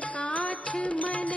काछ मन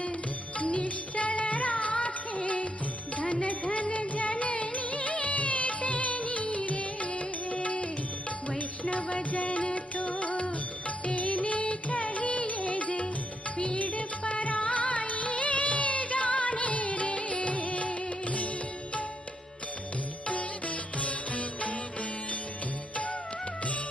निश्चल राखे धन धन जा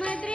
nombre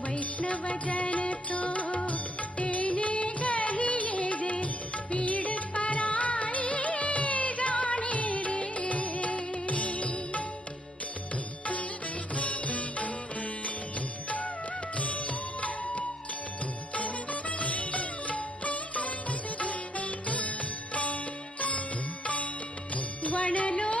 वणलो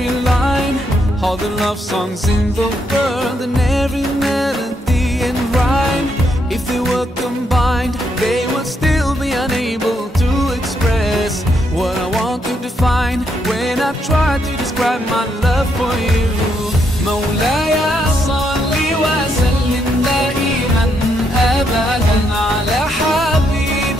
every line All the love songs in the world And every melody and rhyme. If they were combined They would still be unable to express What I want to define When I try to describe my love for you. Moulay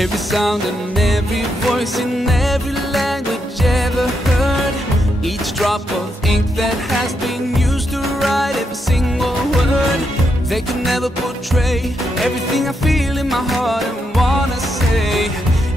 Every sound and every voice in every language ever heard. Each drop of ink that has been used to write every single word. They could never portray everything I feel in my heart and wanna say.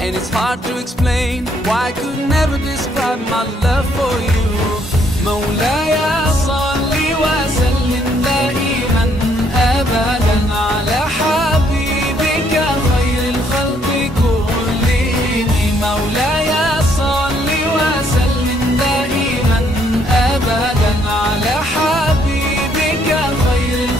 And it's hard to explain why I could never describe my love for you.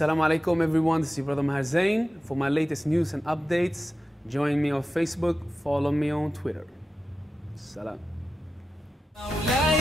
Assalamu alaikum everyone, this is your brother Maher Zain. For my latest news and updates, join me on Facebook, follow me on Twitter. Salam. مولاي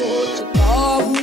soch paun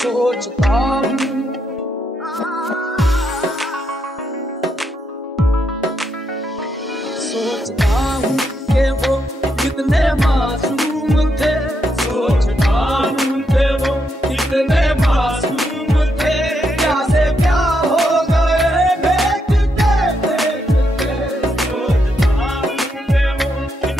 soch paun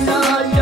no.